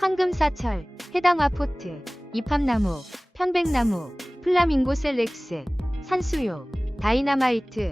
황금사철, 해당화포트, 이팝나무, 편백나무, 플라밍고 셀렉스, 산수유, 다이나마이트.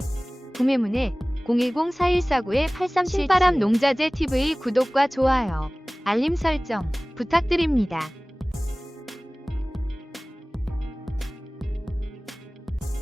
구매문의 010-4149-8377 신바람 농자재 TV 구독과 좋아요, 알림 설정 부탁드립니다.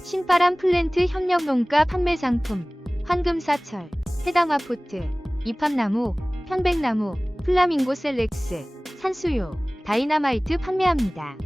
신바람 플랜트 협력 농가 판매 상품 황금사철, 해당화포트, 이팝나무, 편백나무, 플라밍고 셀렉스, 산수유, 다이나마이트 판매합니다.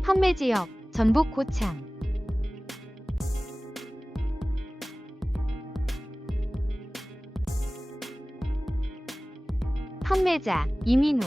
판매 지역 전북 고창 판매자 이민호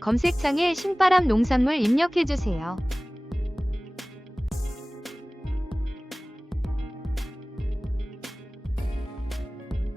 검색창에 신바람 농산물 입력해주세요.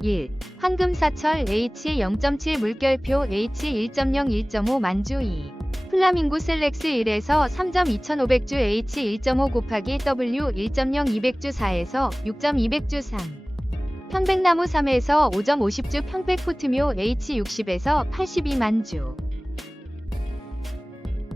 1. 황금사철 H0.7 물결표 H1.0 1.5 만주 2. 플라밍고 셀렉스 1에서 3.2500주 H1.5 곱하기 W 1.0 200주 4에서 6.200주 3. 편백나무 3에서 5.50주 편백포트묘 H60에서 82만주.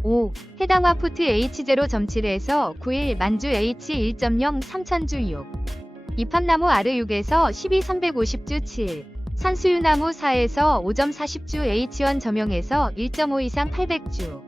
5. 해당 화 포트 H0.7에서 9일 만주 H1.0 3000주 6. 이팝나무 아르 6에서 12 350주 7. 산수유나무 4에서 5.40주 H1 점영에서 1.5 이상 800주.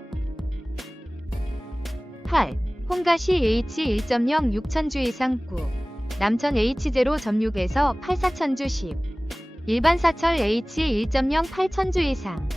8. 홍가시 H 1.0 6천주 이상 9. 남천 H0.6에서 8 4천주 10. 일반 사철 H 1.0 8천주 이상.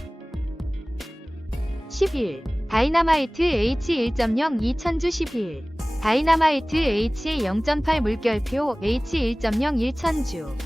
11. 다이나마이트 H 1.0 2천주 11. 다이나마이트 H 0.8 물결표 H 1.0 1천주.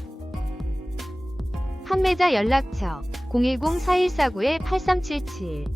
판매자 연락처 010-4149-8377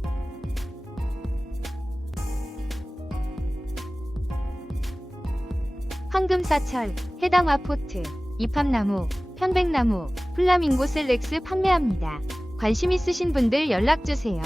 황금사철, 해당화포트, 이팝나무, 편백나무, 플라밍고 셀렉스 판매합니다. 관심 있으신 분들 연락주세요.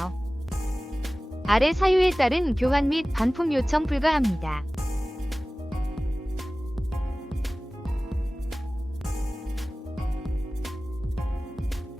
아래 사유에 따른 교환 및 반품 요청 불가합니다.